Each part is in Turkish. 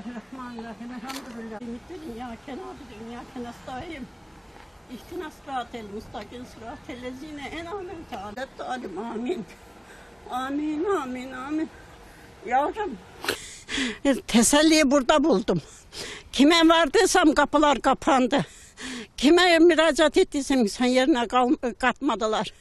Bismillahirrahmanirrahim. Elhamdülillah. Nimettin ya kenabi dünya kenastayim. İhtinas sıratel mustakin sıratel lezine en amen ta'alet alim amin. Amin amin amin. Yavrum. Teselliyi burada buldum. Kime vardıysam kapılar kapandı. Kime müracaat ettiysem sen yerine katmadılar.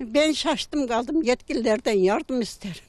Ben şaştım kaldım yetkililerden yardım isterim.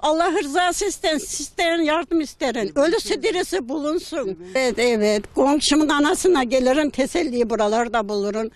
Allah rızası isteyen, isteyen yardım isterim. Ölüsü dirisi bulunsun. Evet evet komşumun anasına gelirim teselliyi buralarda bulurum.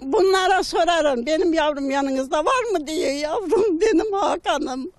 Bunlara sorarım benim yavrum yanınızda var mı diye yavrum benim Hakan'ım.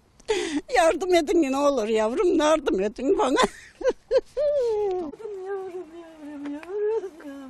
yardım edin ne olur yavrum yardım edin bana. yavrum yavrum yavrum yavrum yavrum.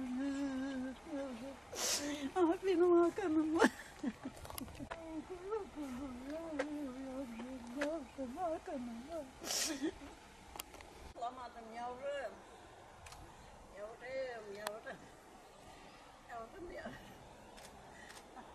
Ah benim Hakan'ım. Bulamadım yavrum. Yavrum, yavrum. Yavrum ya.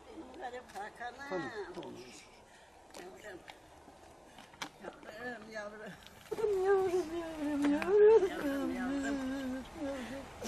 Benim garip Hakan'ım. Yavrum. Yavrum, yavrum. Yavrum, yavrum, yavrum. Yavrum, yavrum.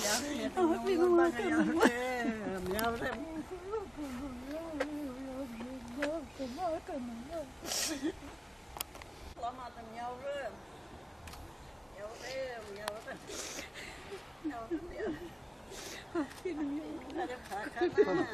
Yardım Ah, edin oğlum bana yavrum. Yavrum. Bulamadım yavrum. Yavrum, yavrum. Yavrum ya. Benim garip Hakan'ım.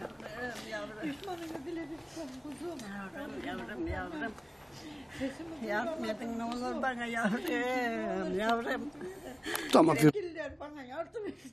Yavrum, yavrum. Düşmanını bile kuzum. Yavrum, yavrum, yavrum. Yardım edin ne olur bana yavrum, yavrum. Tamam. Yetkililer bana yardım etsin.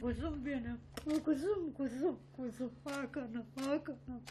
kuzum benim. O kuzum, kuzum, kuzum. Hakan'ım, Hakan'ım.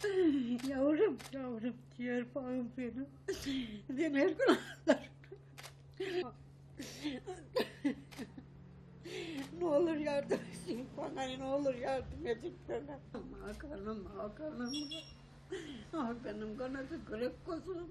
Yavrum, yavrum. Ciğer bağım benim. Ben her gün ağlarım. ne olur yardım etsin bana, ne olur yardım edin bana. Hakan'ım, Hakan'ım. Hakan'ım kanadı kırık kuzum.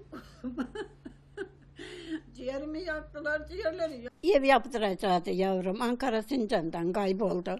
Ciğerimi yaktılar, ciğerleri Ev yaptıracaktı yavrum. Ankara Sincan'dan kayboldu.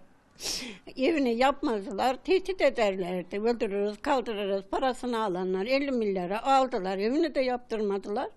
Evini yapmadılar, tehdit ederlerdi. Öldürürüz, kaldırırız, parasını alanlar 50 milyara aldılar. Evini de yaptırmadılar.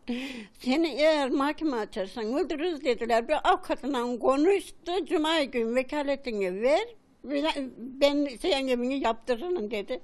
Seni eğer mahkeme açarsan öldürürüz dediler. Bir avukatla konuştu. Cuma gün vekaletini ver. Ben senin evini yaptırırım dedi.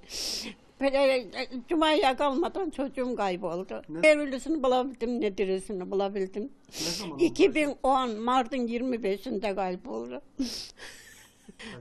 Böyle, Cuma'ya kalmadan çocuğum kayboldu. Ne ölüsünü bulabildim, ne dirisini bulabildim. Ne zaman oldu? 2010 Mart'ın 25'inde kayboldu.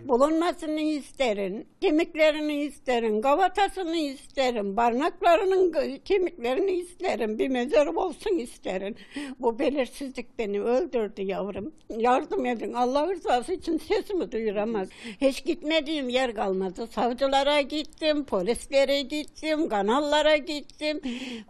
Bulunmasını isterim, kemiklerini isterim, kavatasını isterim, barnaklarının kemiklerini isterim, bir mezarım olsun isterim. Bu belirsizlik beni öldürdü yavrum. Yardım edin, Allah rızası için sesimi duyuramaz. Hiç gitmediğim yer kalmadı. Savcılara gittim, polislere gittim, kanallara gittim.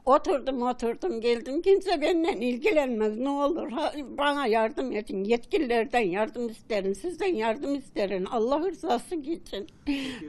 Oturdum, oturdum, geldim. Kimse benden ilgilenmez, ne olur. Bana yardım edin, yetkililerden yardım isterim, sizden yardım isterim. Allah rızası için.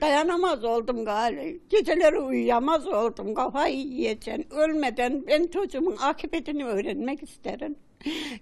Dayanamaz oldum galiba. Geceleri uyuyamaz oldum. Kafayı yiyeceğim. Ölmeden ben çocuğumun akıbetini öğrenmek isterim.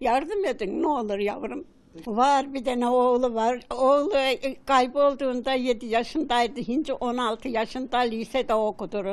Yardım edin ne olur yavrum. Var bir tane oğlu var. Oğlu e, kaybolduğunda 7 yaşındaydı. Şimdi 16 yaşında lisede okudur.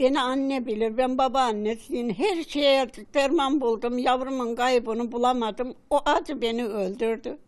Beni anne bilir, ben baba annesiyim. Her şeye derman buldum. Yavrumun kaybını bulamadım. O acı beni öldürdü.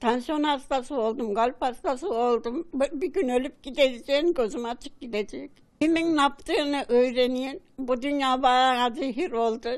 Tansiyon hastası oldum, kalp hastası oldum. Bir gün ölüp gideceğim, gözüm açık gidecek. Kimin ne yaptığını öğreneyim. Bu dünya bana zehir oldu.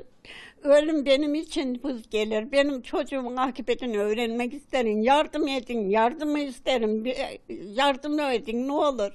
Ölüm benim için hız gelir. Benim çocuğumun akıbetini öğrenmek isterim. Yardım edin, yardımı isterim. Bir- Yardım edin ne olur.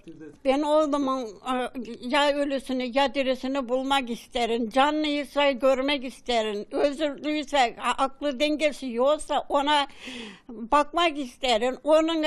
Ben oğlumun e, ya ölüsünü ya dirisini bulmak isterim. Canlıysa görmek isterim. Özürlüyse, a- aklı dengesi yoksa ona bakmak isterim. Onun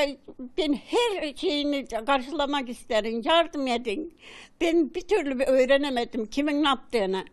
ben her şeyini karşılamak isterim. Yardım edin. Ben bir türlü bir öğrenemedim kimin ne yaptığını.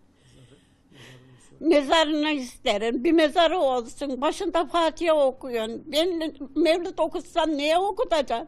Mezarını isterim. Bir mezarı olsun. Başında Fatiha okuyun. Ben Mevlüt okusan neye okutacaksın?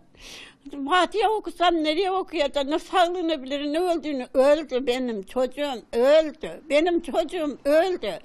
Fatiha okusan nereye okuyacaksın? Ne sağlığını bilir, ne öldüğünü. Öldü benim çocuğum, öldü. Benim çocuğum öldü.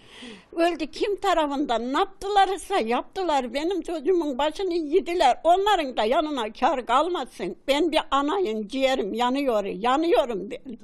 Öldü kim tarafından ne yaptılarsa yaptılar. Benim çocuğumun başını yediler. Onların da yanına kar kalmasın. Ben bir anayım, ciğerim yanıyor, yanıyorum ben.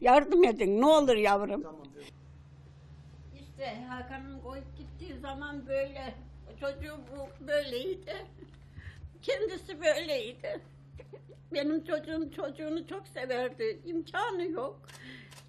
Yardım edin ne olur yavrum. İşte Hakan'ın koyup gittiği zaman böyle, çocuğu bu böyleydi. Kendisi böyleydi. Benim çocuğum çocuğunu çok severdi. İmkanı yok.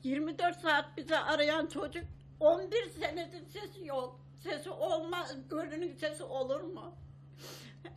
24 saat bizi arayan çocuk 11 senedir sesi yok. Sesi olmaz. Ölünün sesi olur mu?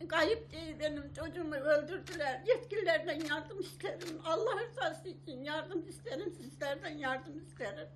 Kayıp değil benim çocuğumu öldürdüler. Yetkililerden yardım isterim. Allah rızası için yardım isterim. Sizlerden yardım isterim.